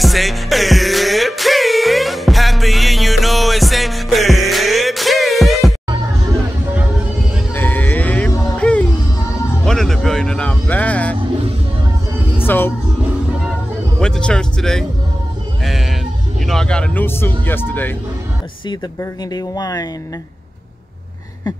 it's say AP. Happy and you know it's say AP. AP. One in a billion and I'm bad. So, went to church today and you know I got a new suit yesterday. Let's see the burgundy wine.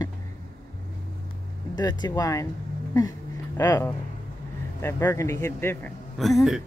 Dirty wine. uh oh. That burgundy hit different.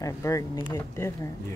that burgundy hit different. Yeah.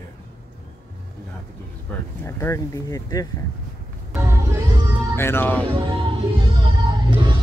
We're gonna have to do this burgundy. That burgundy hit different. And um,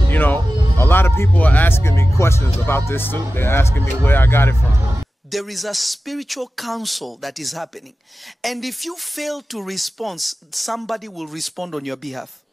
you know, a lot of people are asking me questions about this suit. They're asking me where I got it from. There is a spiritual counsel that is happening. And if you fail to respond, somebody will respond on your behalf.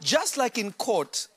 Just like in court,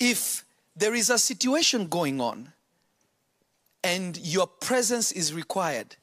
if there is a situation going on and your presence is required,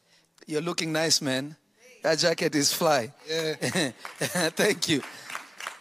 you're looking nice, man. That jacket is fly. Yeah. Thank you.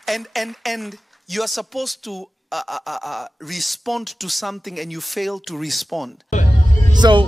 And and and you are supposed to uh, uh, uh, uh, respond to something, and you fail to respond. So,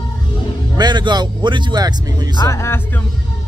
man of God, what did you ask me when you saw I me? asked him,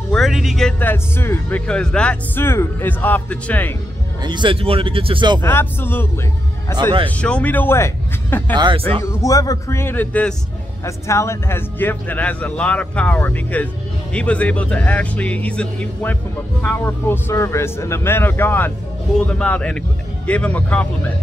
where did he get that suit? Because that suit is off the chain. And you said you wanted to get yourself on. Absolutely. I said, right. show me the way. All right, so- whoever created this has talent, has gift, and has a lot of power because he was able to actually, he's a, he went from a powerful service and the man of God pulled him out and gave him a compliment.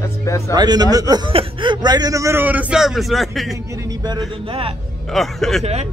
That's the best Right in the middle, right in the middle of the service, You right? can't get any better than that. Right. Okay?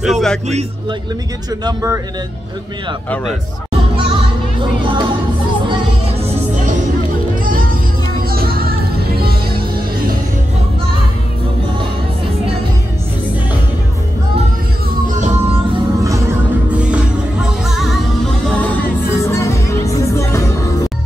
So exactly. please, like, let me get your number and then hook me up. All right. this.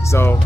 So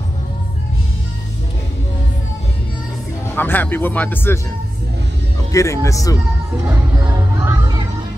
I'm happy with my decision of getting this suit.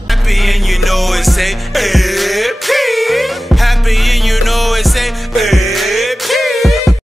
Happy and you know AP.